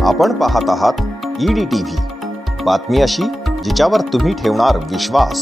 आपण पाहत आहात ईडी टीव्ही बातमी अशी जिच्यावर तुम्ही ठेवणार विश्वास.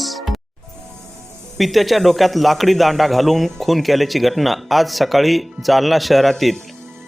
पित्याच्या डोक्यात लाकडी दांडा घालून खून केल्याची घटना आज सकाळी जालना शहरातील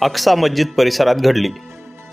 अक्सा मस्जिद परिसरात घडली.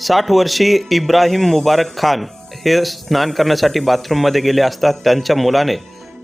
साठ वर्षी इब्राहिम मुबारक खान हे स्नान करण्यासाठी बाथरूममध्ये गेले असता त्यांच्या मुलाने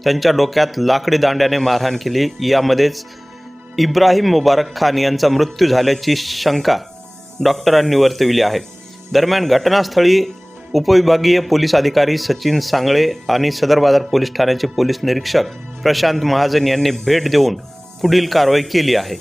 त्यांच्या डोक्यात लाकडी दांड्याने मारहाण केली. यामध्येच इब्राहिम मुबारक खान यांचा मृत्यू झाल्याची शंका डॉक्टरांनी वर्तविली आहे. दरम्यान घटनास्थळी उपविभागीय पोलीस अधिकारी सचिन सांगळे आणि सदर बाजार पोलीस ठाण्याचे पोलीस निरीक्षक प्रशांत महाजन यांनी भेट देऊन पुढील कारवाई केली आहे.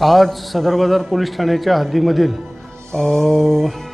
आज सदर बाजार पोलीस ठाण्याच्या हद्दीमधील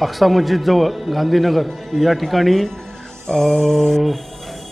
अक्सा मस्जिदजवळ गांधीनगर या ठिकाणी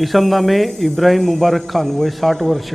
इसमनामे इब्राहिम मुबारक खान वय साठ वर्ष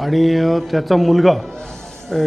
आणि त्याचा मुलगा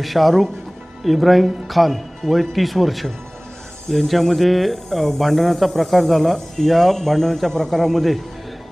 शाहरुख इब्राहिम खान वय तीस वर्ष यांच्यामध्ये भांडणाचा प्रकार झाला. या भांडणाच्या प्रकारामध्ये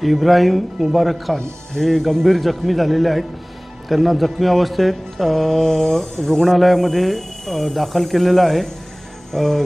इब्राहिम मुबारक खान हे गंभीर जखमी झालेले आहेत. त्यांना जखमी अवस्थेत रुग्णालयामध्ये दाखल केलेलं आहे.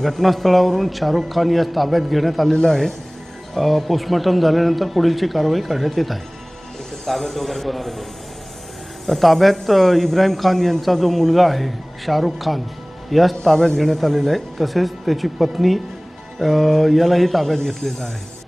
घटनास्थळावरून शाहरुख खान या ताब्यात घेण्यात आलेलं आहे. पोस्टमॉर्टम झाल्यानंतर पुढीलची कारवाई करण्यात येत आहे. ताब्यात अ, इब्राहिम खान यांचा जो मुलगा आहे शाहरुख खान याच ताब्यात घेण्यात आलेलं आहे. तसेच त्याची पत्नी यालाही ताब्यात घेतलेलं आहे.